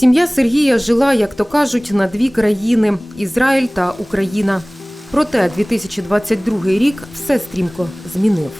Сім'я Сергія жила, як то кажуть, на дві країни Ізраїль та Україна. Проте 2022 рік все стрімко змінив.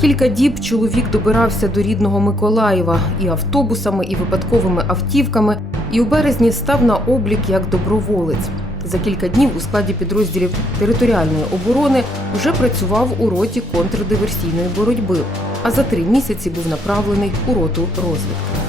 Кілька діб чоловік добирався до рідного Миколаєва і автобусами, і випадковими автівками, і у березні став на облік як доброволець. За кілька днів у складі підрозділів територіальної оборони вже працював у роті контрдиверсійної боротьби, а за три місяці був направлений у роту розвідки.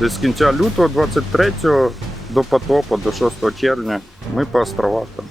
З кінця лютого 23-го до потопу, до 6 червня, ми по островах там.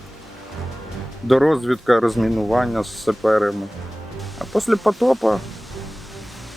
До розвідка, розмінування з саперами. А після потопу,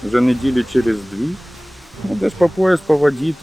вже неділі через дві, ну, десь по пояс по воді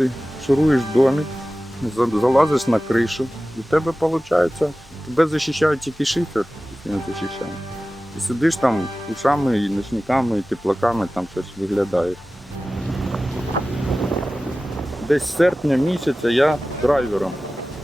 шуруєш домик, залазиш на кришу, і в тебе виходить, тебе захищають тільки шифер, який не захищає. І сидиш там ушами, і ночниками, і теплаками там щось виглядаєш. Десь серпня місяця я драйвером,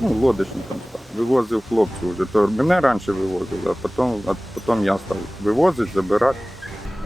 ну, лодочником став. Вивозив хлопців вже. То мене раніше вивозили, а потім, а потім я став вивозити, забирати.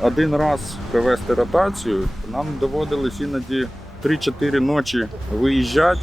Один раз провести ротацію, нам доводилось іноді 3-4 ночі виїжджати.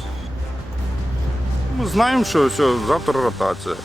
Ми знаємо, що все, завтра ротація.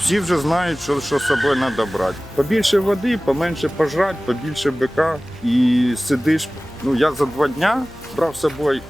Всі вже знають, що, що з собою треба брати. Побільше води, поменше пожрати, побільше бика. І сидиш. Ну, я за два дня брав з собою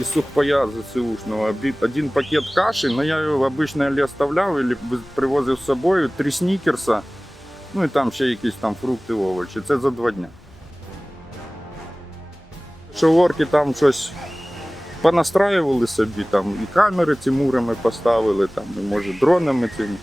из сухпая ЗСУшного один пакет каши, но я його обично оставляв, б- привозив з собою, три снікерса, ну і там ще якісь там фрукти, овочі. Це за два дня. Що орки там щось понастраювали собі, там і камери ці мурами поставили, там, і може дронами цими.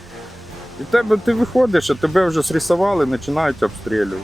І тебе ти виходиш, а тебе вже срисували, починають обстрілювати.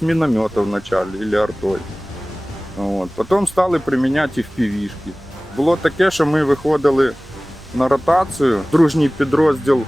З мінометів вначалі, або артою. От. Потім стали приміняти впівішки. Було таке, що ми виходили на ротацію. Дружній підрозділ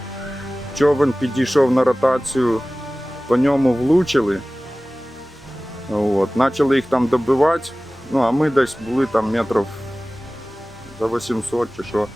човен підійшов на ротацію, по ньому влучили. От. Почали їх там добивати. Ну, а ми десь були там метрів за 800 чи що.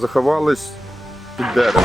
Заховались під дерево.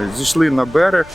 Е, Зійшли на берег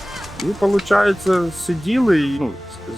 і, виходить, сиділи і ну,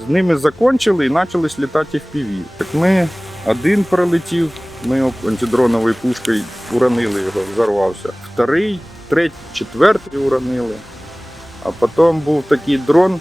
з ними закончили і почали літати впіві. Так ми один пролетів, ми антидроновою пушкою уронили його, взорвався. Вторий, третій, четвертий уронили. А потім був такий дрон,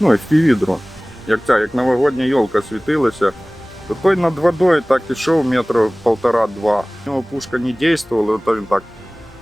ну, fpv дрон. Як ця, як новогодня йолка світилася, то над водою так ішов метрів полтора-два. У нього пушка не дійствувала, то він так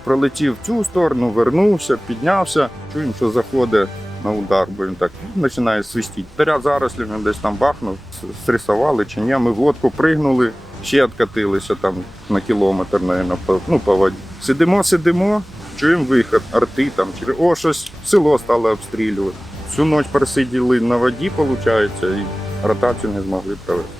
пролетів в цю сторону, вернувся, піднявся. Чуємо, що заходить на удар, бо він так починає свистіти. Таря зарослі він десь там бахнув, срисували чи ні. Ми в лодку пригнули, ще відкатилися там на кілометр, мабуть, по, ну, по воді. Сидимо, сидимо, чуємо вихід, арти там, чи о, щось село стало обстрілювати. Всю ніч просиділи на воді, виходить, і ротацію не змогли провести.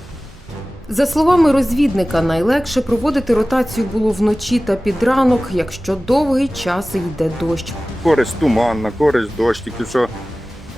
За словами розвідника, найлегше проводити ротацію було вночі та під ранок, якщо довгий час йде дощ. Користь туман, на користь дощ, тільки що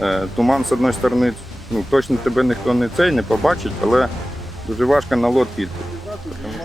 е, туман з одної сторони, ну точно тебе ніхто не цей не побачить, але дуже важко на лодці йти.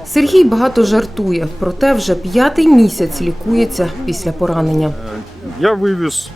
Сергій багато жартує, проте вже п'ятий місяць лікується після поранення. Е, Я вивіз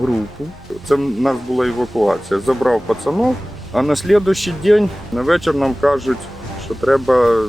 групу. Це в нас була евакуація. Забрав пацанов, а на слідуючий день на вечір нам кажуть, що треба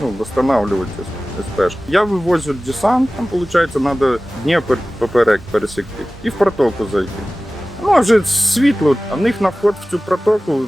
ну, встановлювати СП. Я вивозю десант, там, виходить, треба Дніпр поперек пересекти і в протоку зайти. Ну, а вже світло, а в них на вход в цю протоку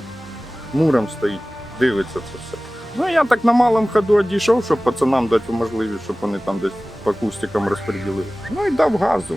муром стоїть, дивиться це все. Ну, я так на малому ходу одійшов, щоб пацанам дати можливість, щоб вони там десь по кустикам розподілили. Ну і дав газу.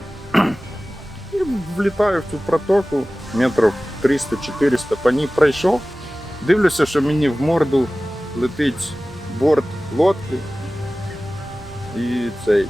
І влітаю в цю протоку метрів 300-400 по ній пройшов. Дивлюся, що мені в морду летить борт лодки. І цей.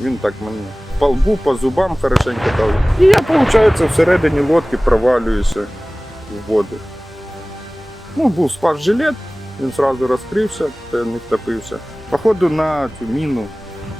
Він так мені по лбу, по зубам хорошенько дав. І я, виходить, всередині лодки провалююся в воду. Ну, був спас жилет, він одразу розкрився, та не втопився. Походу на цю міну,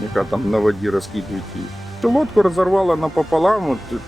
яка там на воді розкидують її. Лодку розорвала напополам, от,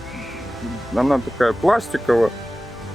вона така пластикова,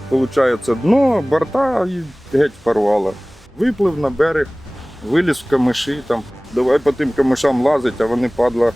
Получається дно, борта і геть порвала. Виплив на берег, виліз в камиші, там, давай по тим камишам лазить, а вони падла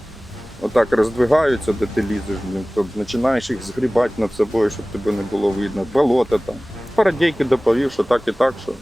отак роздвигаються, де ти лізеш, блін, то починаєш їх згрібати над собою, щоб тебе не було видно. Болото там. по радійки доповів, що так і так, що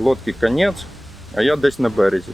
лодки конець, а я десь на березі.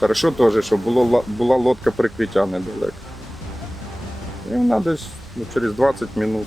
Хорошо теж, що було, була лодка прикриття недалеко. І вона десь ну, через 20 минут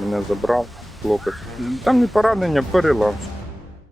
мене забрав хлопець. Там не поранення, перелам.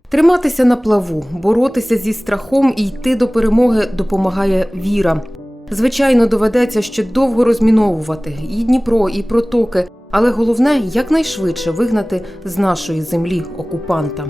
Триматися на плаву, боротися зі страхом і йти до перемоги допомагає віра. Звичайно, доведеться ще довго розміновувати і Дніпро, і протоки, але головне якнайшвидше вигнати з нашої землі окупанта.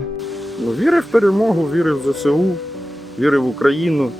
Ну, Віри в перемогу, вірив в ЗСУ, віри в Україну.